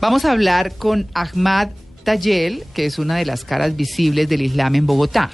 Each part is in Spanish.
Vamos a hablar con Ahmad Tayel, que es una de las caras visibles del Islam en Bogotá,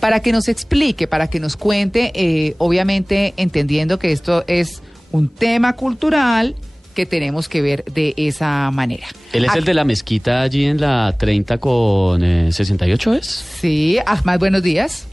para que nos explique, para que nos cuente, eh, obviamente entendiendo que esto es un tema cultural que tenemos que ver de esa manera. Él es el de la mezquita allí en la 30 con eh, 68, ¿es? Sí, Ahmad, buenos días.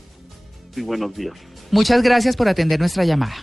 Sí, buenos días. Muchas gracias por atender nuestra llamada.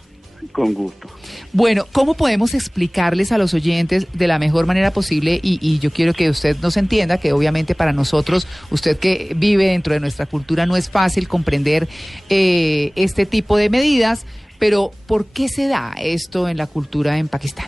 Con gusto. Bueno, ¿cómo podemos explicarles a los oyentes de la mejor manera posible? Y, y, yo quiero que usted nos entienda que obviamente para nosotros, usted que vive dentro de nuestra cultura, no es fácil comprender eh, este tipo de medidas, pero ¿por qué se da esto en la cultura en Pakistán?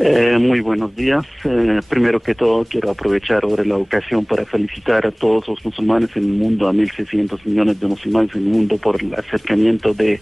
Eh, muy buenos días. Eh, primero que todo, quiero aprovechar ahora la ocasión para felicitar a todos los musulmanes en el mundo, a 1.600 millones de musulmanes en el mundo, por el acercamiento de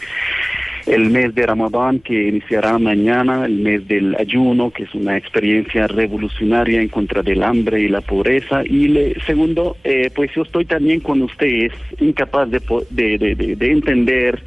el mes de Ramadán que iniciará mañana, el mes del ayuno, que es una experiencia revolucionaria en contra del hambre y la pobreza. Y le, segundo, eh, pues yo estoy también con ustedes, incapaz de, de, de, de entender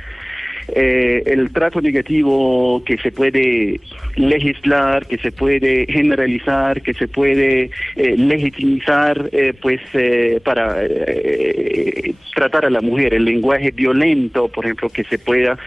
eh, el trato negativo que se puede legislar, que se puede generalizar, que se puede eh, legitimizar, eh, pues eh, para eh, tratar a la mujer, el lenguaje violento, por ejemplo, que se pueda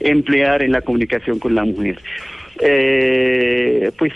emplear en la comunicación con la mujer. Eh, pues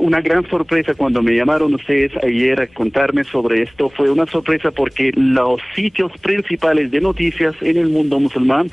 una gran sorpresa cuando me llamaron ustedes ayer a contarme sobre esto fue una sorpresa porque los sitios principales de noticias en el mundo musulmán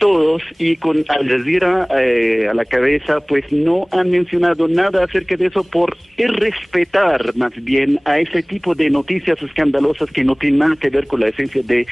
todos y con Al Jazeera eh, a la cabeza, pues no han mencionado nada acerca de eso por irrespetar más bien a ese tipo de noticias escandalosas que no tienen nada que ver con la esencia de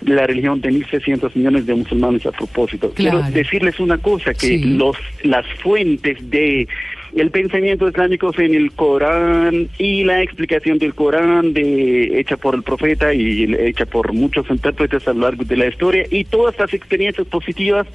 la religión de 1.600 millones de musulmanes a propósito. Claro. Quiero decirles una cosa, que Sí. los las fuentes de el pensamiento islámico en el Corán y la explicación del Corán de, hecha por el profeta y hecha por muchos intérpretes a lo largo de la historia y todas las experiencias positivas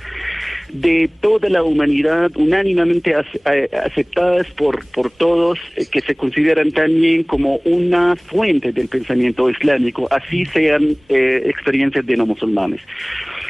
de toda la humanidad unánimemente ac- aceptadas por, todos eh, que se consideran también como una fuente del pensamiento islámico, así sean eh, experiencias de no musulmanes.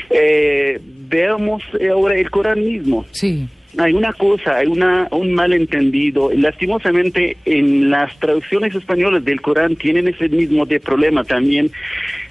Eh, veamos ahora el Corán mismo Sí. Hay una cosa, hay una, un malentendido. Lastimosamente, en las traducciones españolas del Corán tienen ese mismo de problema también.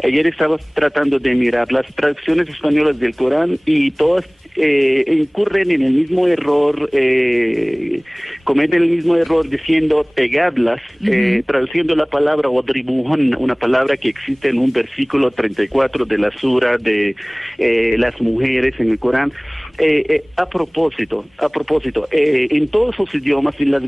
Ayer estaba tratando de mirar las traducciones españolas del Corán y todas eh, incurren en el mismo error, eh, cometen el mismo error diciendo pegadlas, eh, traduciendo la palabra wadribuhun, una palabra que existe en un versículo 34 de la sura de eh, las mujeres en el Corán. Eh, eh, a propósito, a propósito, eh, en todos los idiomas, en las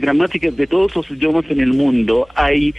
gramáticas de todos los idiomas en el mundo, hay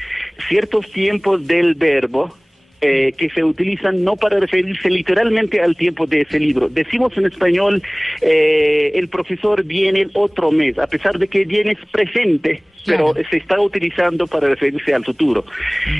ciertos tiempos del verbo eh, que se utilizan no para referirse literalmente al tiempo de ese libro. Decimos en español, eh, el profesor viene el otro mes, a pesar de que viene es presente, pero se está utilizando para referirse al futuro.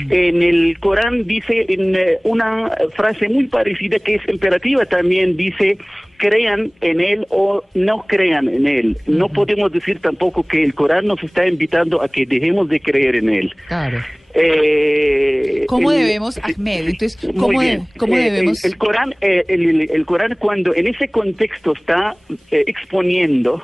En el Corán dice en eh, una frase muy parecida que es imperativa también, dice crean en él o no crean en él. No podemos decir tampoco que el Corán nos está invitando a que dejemos de creer en él. Claro. Eh, ¿Cómo el- debemos, Ahmed? Entonces, ¿cómo, de- bien. cómo Eh, debemos...? El, el Corán, eh, el, el- el Corán cuando en ese contexto está eh, exponiendo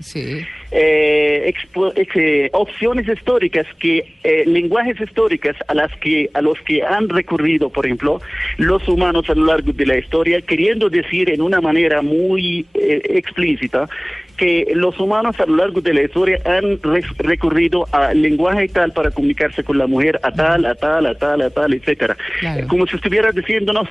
Sí. Eh, expo- ex- eh, opciones históricas que eh, lenguajes históricas a las que a los que han recurrido por ejemplo los humanos a lo largo de la historia queriendo decir en una manera muy eh, explícita que los humanos a lo largo de la historia han re- recurrido a lenguaje tal para comunicarse con la mujer a tal a tal a tal a tal etcétera Claro. Como si estuviera diciéndonos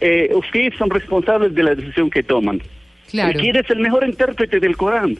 eh, ustedes son responsables de la decisión que toman Claro. ¿Quién es el mejor intérprete del Corán?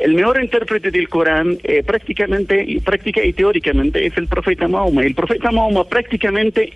El mejor intérprete del Corán eh, prácticamente, y práctica y teóricamente es el profeta Mahoma. El profeta Mahoma prácticamente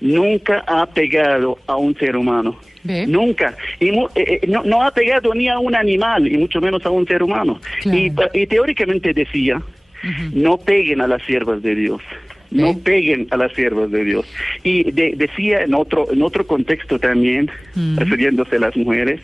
nunca ha pegado a un ser humano. ¿Ve? Nunca. Y mu- eh, eh, no, no ha pegado ni a un animal, y mucho menos a un ser humano. Claro. Y, y teóricamente decía, no peguen a las siervas de Dios. no peguen a las siervas de Dios. Y decía en otro, en otro contexto también, refiriéndose a las mujeres,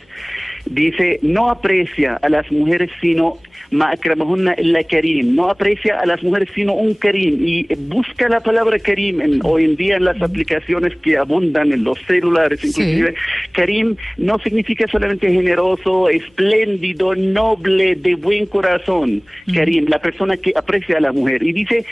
dice, no aprecia a las mujeres sino la Karim, no aprecia a las mujeres sino un Karim y busca la palabra Karim en, hoy en día en las aplicaciones que abundan en los celulares, inclusive. Karim no significa solamente generoso, espléndido, noble, de buen corazón, Karim, la persona que aprecia a la mujer. Y dice,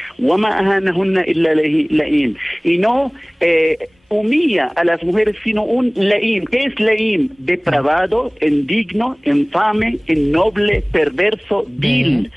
y no eh, humilla a las mujeres, sino un leim. ¿Qué es leim? Depravado, indigno, infame, innoble, perverso, vil.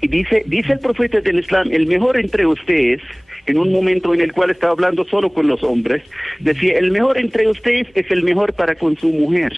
Y dice, dice el profeta del Islam, el mejor entre ustedes, en un momento en el cual estaba hablando solo con los hombres, decía, el mejor entre ustedes es el mejor para con su mujer.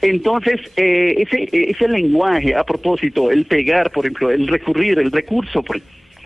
Entonces, eh, ese, ese lenguaje, a propósito, el pegar, por ejemplo, el recurrir, el recurso, por,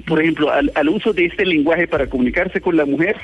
por ejemplo, al, uso de este lenguaje para comunicarse con la mujer,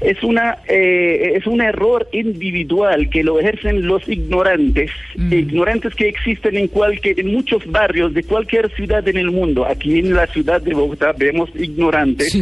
es una eh, es un error individual que lo ejercen los ignorantes, mm. ignorantes que existen en cualquier en muchos barrios de cualquier ciudad en el mundo. Aquí en la ciudad de Bogotá vemos ignorantes,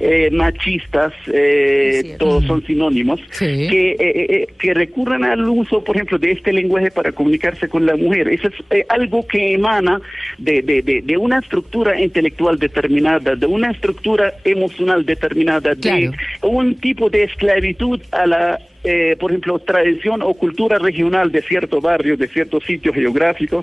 eh, machistas, eh, todos son sinónimos, que que recurran al uso, por ejemplo, de este lenguaje para comunicarse con la mujer. Eso es algo que emana de, de, de una estructura intelectual determinada de una estructura emocional determinada, de un tipo de esclavitud a la eh, por ejemplo, tradición o cultura regional de cierto barrio, de cierto sitio geográfico.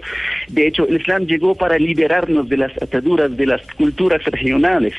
De hecho, el Islam llegó para liberarnos de las ataduras de las culturas regionales.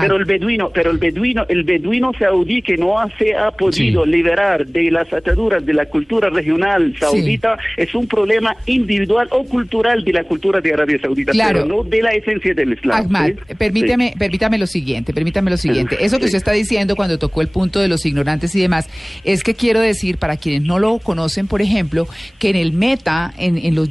Pero el beduino, pero el beduino, el beduino saudí que no se ha podido liberar de las ataduras de la cultura regional saudita es un problema individual o cultural de la cultura de Arabia Saudita, pero no de la esencia del Islam. Ahmad, permíteme, permítame lo siguiente, permítame lo siguiente. Eso que usted está diciendo cuando tocó el punto de los ignorantes y demás, es que quiero decir, para quienes no lo conocen, por ejemplo, que en el Meta, en, los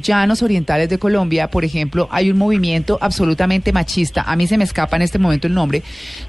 llanos orientales de Colombia, por ejemplo, hay un movimiento absolutamente machista, a mí se me escapa en este momento el nombre,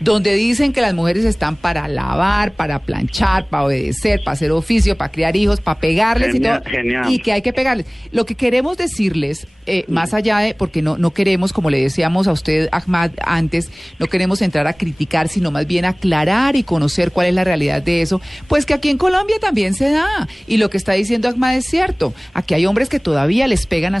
donde dicen que las mujeres están para lavar, para planchar, para obedecer, para hacer oficio, para criar hijos, para pegarles y todo, y que hay que pegarles. Lo que queremos decirles, eh, más allá de, porque no, no queremos, como le decíamos a usted, Ahmad, antes, no queremos entrar a criticar, sino más bien aclarar y conocer cuál es la realidad de eso, pues que aquí en Colombia también se da. Y lo que está diciendo Ahmad es cierto. Aquí hay hombres que todavía les pegan a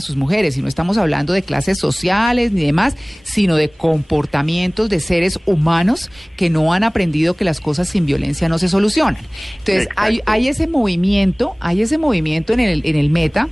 sus mujeres. Y no estamos hablando de clases sociales ni demás, sino de comportamientos de seres humanos que no han aprendido que las cosas sin violencia no se solucionan. Entonces, hay, hay ese movimiento, hay ese movimiento en el, en el meta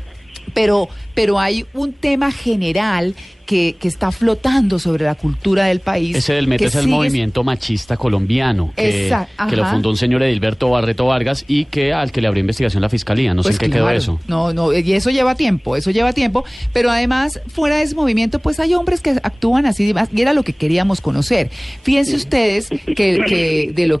pero, pero hay un tema general que, que, está flotando sobre la cultura del país. Ese del MET es el movimiento machista colombiano, que, que, lo fundó un señor Edilberto Barreto Vargas y que al que le abrió investigación la fiscalía. No sé pues en qué quedó eso. No, no, y eso lleva tiempo, eso lleva tiempo, pero además, fuera de ese movimiento, pues hay hombres que actúan así y era lo que queríamos conocer. Fíjense ustedes que, que de lo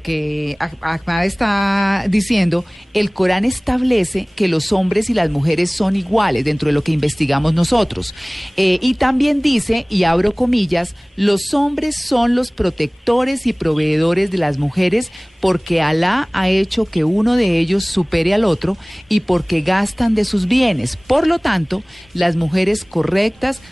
que Ahmad está diciendo, el Corán establece que los hombres y las mujeres son iguales dentro de lo que investigamos nosotros. Eh, y dice, y abro comillas, los hombres son los protectores y proveedores de las mujeres porque Alá ha hecho que uno de ellos supere al otro y porque gastan de sus bienes. Por lo tanto, las mujeres correctas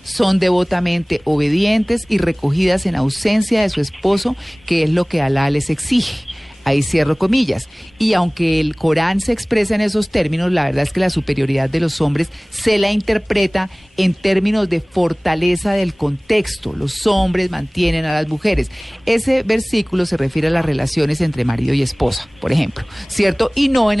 son devotamente obedientes y recogidas en ausencia de su esposo, que es lo que Alá les exige. Ahí cierro comillas. Y aunque el Corán se expresa en esos términos, la verdad es que la superioridad de los hombres se la interpreta en términos de fortaleza del contexto. Los hombres mantienen a las mujeres. Ese versículo se refiere a las relaciones entre marido y esposa, por ejemplo, ¿cierto? Y no en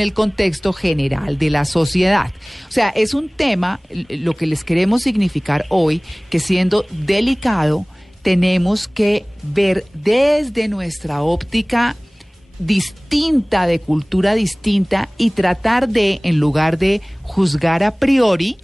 el contexto general de la sociedad. O sea, es un tema, lo que les queremos significar hoy, que siendo delicado, tenemos que ver desde nuestra óptica distinta, de cultura distinta, y tratar de, en lugar de juzgar a priori,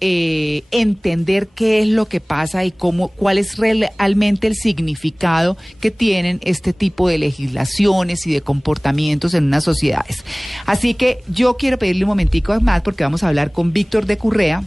eh, entender qué es lo que pasa y cómo, cuál es realmente el significado que tienen este tipo de legislaciones y de comportamientos en unas sociedades. Así que yo quiero pedirle un momentico más porque vamos a hablar con Víctor de Currea,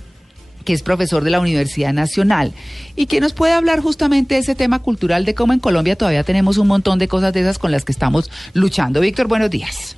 que es profesor de la Universidad Nacional y que nos puede hablar justamente de ese tema cultural de cómo en Colombia todavía tenemos un montón de cosas de esas con las que estamos luchando. Víctor, buenos días.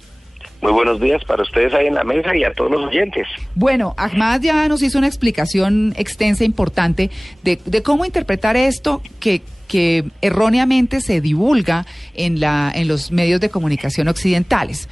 Muy buenos días para ustedes ahí en la mesa y a todos los oyentes. Bueno, Ahmad ya nos hizo una explicación extensa, importante, de, de cómo interpretar esto que que erróneamente se divulga en, la, en los medios de comunicación occidentales.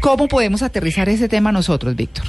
¿Cómo podemos aterrizar ese tema nosotros, Víctor?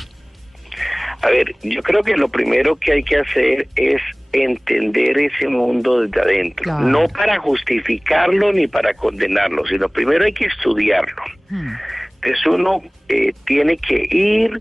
A ver, yo creo que lo primero que hay que hacer es entender ese mundo desde adentro, no para justificarlo ni para condenarlo, sino primero hay que estudiarlo. Hmm. Entonces uno eh, tiene que ir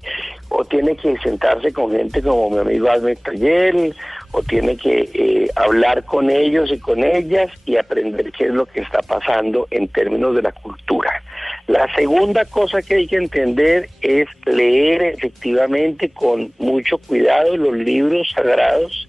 o tiene que sentarse con gente como mi amigo Albert Tayel, o tiene que eh, hablar con ellos y con ellas y aprender qué es lo que está pasando en términos de la cultura. La segunda cosa que hay que entender es leer efectivamente con mucho cuidado los libros sagrados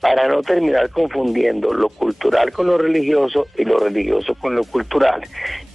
para no terminar confundiendo lo cultural con lo religioso y lo religioso con lo cultural.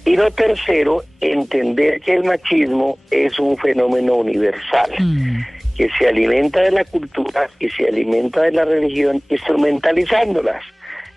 Y lo tercero, entender que el machismo es un fenómeno universal. Mm. que se alimenta de la cultura y se alimenta de la religión instrumentalizándolas.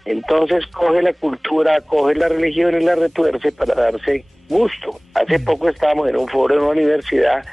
Entonces coge la cultura, coge la religión y la retuerce para darse gusto. Hace mm. poco estábamos en un foro en una universidad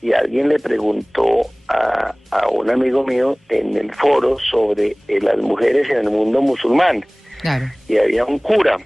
y alguien le preguntó a, a un amigo mío en el foro sobre eh, las mujeres en el mundo musulmán. Y había un cura,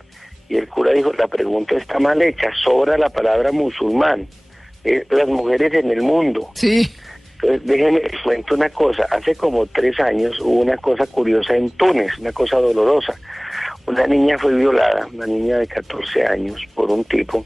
y el cura dijo, la pregunta está mal hecha, sobra la palabra musulmán, es las mujeres en el mundo. Sí. Entonces, déjenme cuento una cosa, hace como tres años hubo una cosa curiosa en Túnez, una cosa dolorosa. Una niña fue violada, una niña de 14 años, por un tipo,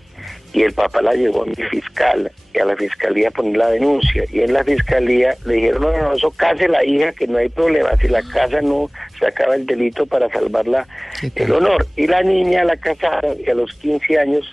y el papá la llevó a mi fiscal y a la fiscalía a poner la denuncia. Y en la fiscalía le dijeron no, no, eso case la hija que no hay problema. Si la casa no se acaba el delito para salvarla el honor y la niña la casaron y a los 15 años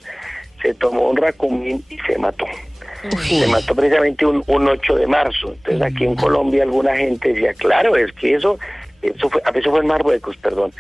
se tomó un racumín y se mató se mató precisamente un, un 8 de marzo. Entonces aquí en Colombia alguna gente decía claro es que eso eso fue, a veces fue en Marruecos, perdón,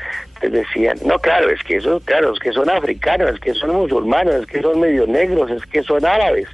les decían, no, claro, es que eso, claro, es que son africanos, es que son musulmanes, es que son medio negros, es que son árabes.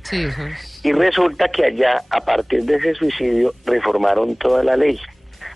Y resulta que allá, a partir de ese suicidio, reformaron toda la ley.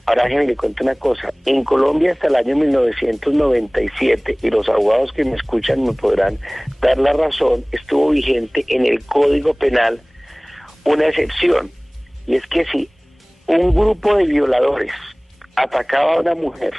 Ahora déjenme le cuento una cosa, en Colombia hasta el año 1997, y los abogados que me escuchan me podrán dar la razón, estuvo vigente en el Código Penal una excepción, y es que si un grupo de violadores atacaba a una mujer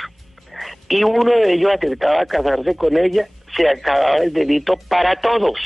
y uno de ellos atentaba casarse con ella, se acababa el delito para todos.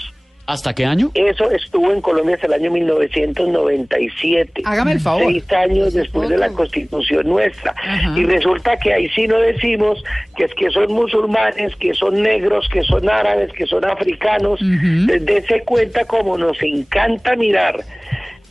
¿Hasta qué año? Eso estuvo en Colombia hasta el año 1997. Hágame el favor. Seis años después de la constitución nuestra. Y resulta que ahí sí no decimos que es que son musulmanes, que son negros, que son árabes, que son africanos. Desde cuenta como nos encanta mirar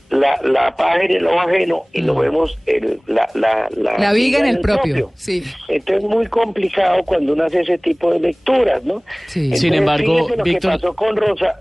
la, la página en lo ajeno y lo mm. vemos el, la, la, la, viga en el, propio. Sí. Entonces es muy complicado cuando uno hace ese tipo de lecturas, ¿no? Sí. Sin embargo, Víctor,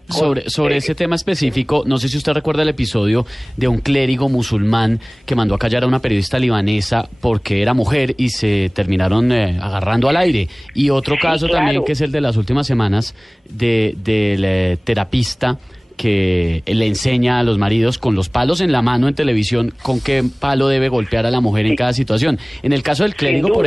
sobre, sobre ese tema específico, no sé si usted recuerda el episodio de un clérigo musulmán que mandó a callar a una periodista libanesa porque era mujer y se terminaron eh, agarrando al aire. Y otro caso también que es el de las últimas semanas de, del eh, terapista que le enseña a los maridos con los palos en la mano en televisión con qué palo debe golpear a la mujer en cada situación. En el caso del clérigo, por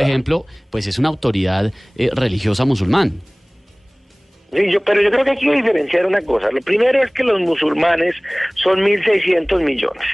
ejemplo, pues es una autoridad eh, religiosa musulmán. Sí, yo, pero yo creo que hay que diferenciar una cosa. Lo primero es que los musulmanes son 1.600 millones.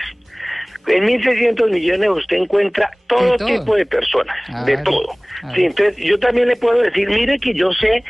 En 1.600 millones usted encuentra todo, tipo de personas, de todo. Sí, entonces yo también le puedo decir, mire que yo sé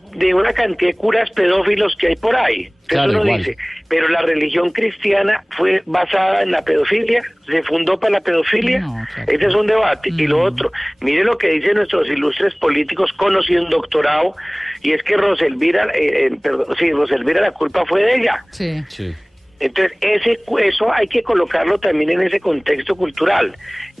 de una cantidad de curas pedófilos que hay por ahí. Eso dice. Pero la religión cristiana fue basada en la pedofilia, se fundó para la pedofilia. Ese es un debate. Y lo otro, mire lo que dicen nuestros ilustres políticos conocidos un doctorado, y es que Roselvira, eh, eh, perdón, sí, Roselvira la culpa fue de ella. Sí. sí. Entonces, ese, eso hay que colocarlo también en ese contexto cultural. Es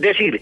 decir,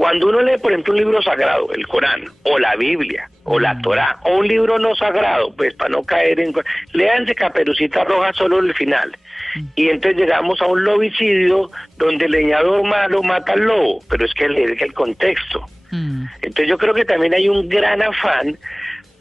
cuando uno lee, por ejemplo, un libro sagrado, el Corán, o la Biblia, o la mm. Torá, o un libro no sagrado, pues para no caer en... Léanse Caperucita Roja solo el final. Mm. Y entonces llegamos a un lobicidio donde el leñador malo mata al lobo, pero es que es el contexto. Mm. Entonces yo creo que también hay un gran afán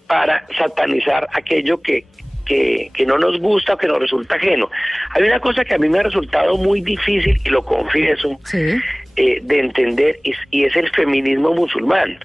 para satanizar aquello que, que, que, no nos gusta o que nos resulta ajeno. Hay una cosa que a mí me ha resultado muy difícil, y lo confieso, ¿Sí? Eh, de entender y, es el feminismo musulmán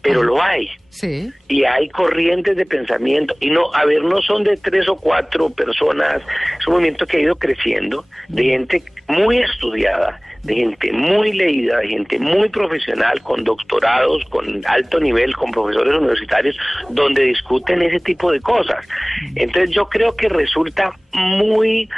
pero lo hay. Sí. Y hay corrientes de pensamiento. Y no, a ver, no son de tres o cuatro personas. Es un movimiento que ha ido creciendo, de gente muy estudiada, de gente muy leída, de gente muy profesional, con doctorados, con alto nivel, con profesores universitarios, donde discuten ese tipo de cosas. Entonces yo creo que resulta muy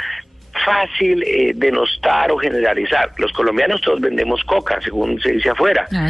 fácil eh, denostar o generalizar. Los colombianos todos vendemos coca, según se dice afuera. Ah,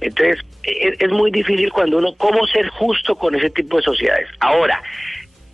Entonces, es, es, muy difícil cuando uno, ¿cómo ser justo con ese tipo de sociedades? Ahora,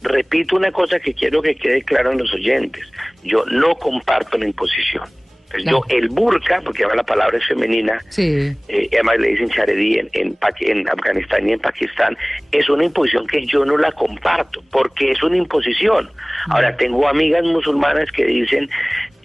repito una cosa que quiero que quede claro en los oyentes. Yo no comparto la imposición. Pues yo, el burka, porque ahora la palabra es femenina, sí. eh, además le dicen charedí en, en, en, Afganistán y en Pakistán, es una imposición que yo no la comparto, porque es una imposición. Ahora, tengo amigas musulmanas que dicen,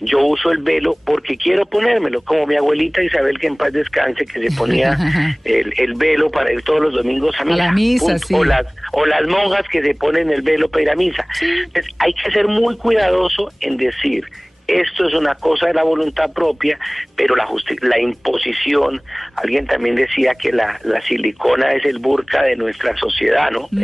yo uso el velo porque quiero ponérmelo, como mi abuelita Isabel, que en paz descanse, que se ponía el, el velo para ir todos los domingos a misa. A la misa sí. o, las, o las monjas que se ponen el velo para ir a misa. Entonces, hay que ser muy cuidadoso en decir, esto es una cosa de la voluntad propia, pero la, la imposición, alguien también decía que la, la, silicona es el burka de nuestra sociedad, ¿no? Mm.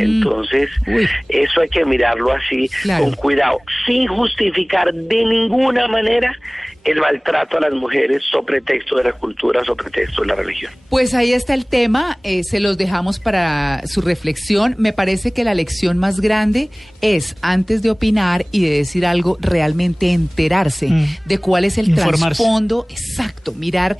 Entonces, Uy. eso hay que mirarlo así, claro. con cuidado, sin justificar de ninguna manera el maltrato a las mujeres sobre pretexto de la cultura, sobre pretexto de la religión. Pues ahí está el tema, eh, se los dejamos para su reflexión. Me parece que la lección más grande es, antes de opinar y de decir algo, realmente enterarse mm. de cuál es el trasfondo, exacto, mirar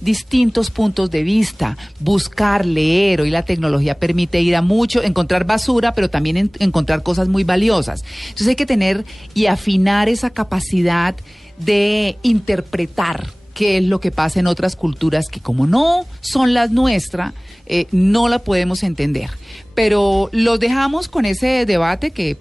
distintos puntos de vista, buscar, leer. Hoy la tecnología permite ir a mucho, encontrar basura, pero también en, encontrar cosas muy valiosas. Entonces hay que tener y afinar esa capacidad de interpretar qué es lo que pasa en otras culturas que como no son las nuestras, eh, no la podemos entender. Pero los dejamos con ese debate que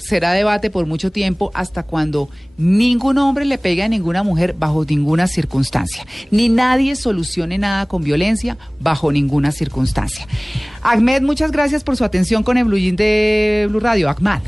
será debate por mucho tiempo hasta cuando ningún hombre le pegue a ninguna mujer bajo ninguna circunstancia. Ni nadie solucione nada con violencia bajo ninguna circunstancia. Ahmed, muchas gracias por su atención con el Blue de Blue Radio. Ahmad.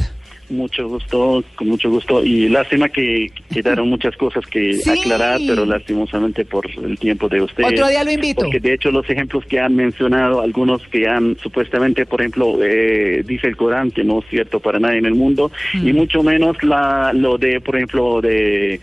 Mucho gusto, con mucho gusto. Y lástima que quedaron muchas cosas que Sí. aclarar, pero lastimosamente por el tiempo de usted. Otro día lo invito. Porque de hecho los ejemplos que han mencionado, algunos que han supuestamente, por ejemplo, eh, dice el Corán que no es cierto para nadie en el mundo, Mm. y mucho menos la, lo de, por ejemplo, de,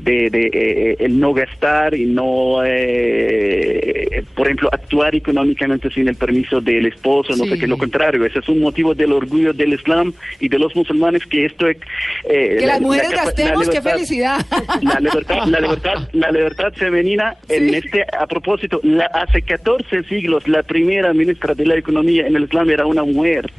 de, de, eh, el no gastar y no, eh, por ejemplo, actuar económicamente sin el permiso del esposo, no Sí. sé qué, lo contrario. Ese es un motivo del orgullo del Islam y de los musulmanes que esto... eh, Que la- las mujeres la gastemos, la qué felicidad. la libertad, la libertad, la libertad femenina en este, a propósito, la- hace 14 siglos la primera ministra de la economía en el Islam era una mujer,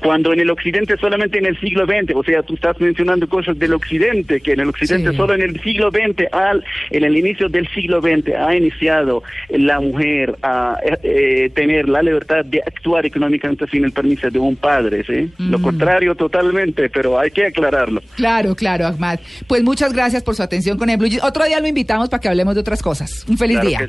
cuando en el occidente solamente en el siglo XX, o sea, tú estás mencionando cosas del occidente, que en el occidente Sí. solo en el siglo XX, al, en el inicio del siglo XX ha iniciado la mujer a eh, eh, tener la libertad de actuar económicamente sin el permiso de un padre, ¿sí? Lo Mm. contrario totalmente, pero hay que aclararlo. Claro, claro, Ahmad. Pues muchas gracias por su atención con el Blue Jeans. Otro día lo invitamos para que hablemos de otras cosas. Un feliz Claro día.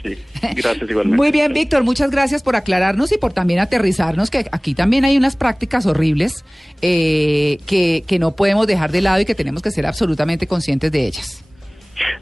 que sí. Gracias igualmente. Muy bien, Víctor, muchas gracias por aclararnos y por también aterrizarnos que aquí también hay unas prácticas horribles eh, que, que no podemos dejar de lado y que tenemos que ser absolutamente conscientes de ellas.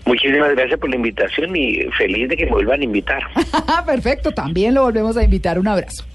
Muchísimas gracias por la invitación y feliz de que me vuelvan a invitar. Perfecto, también lo volvemos a invitar. Un abrazo.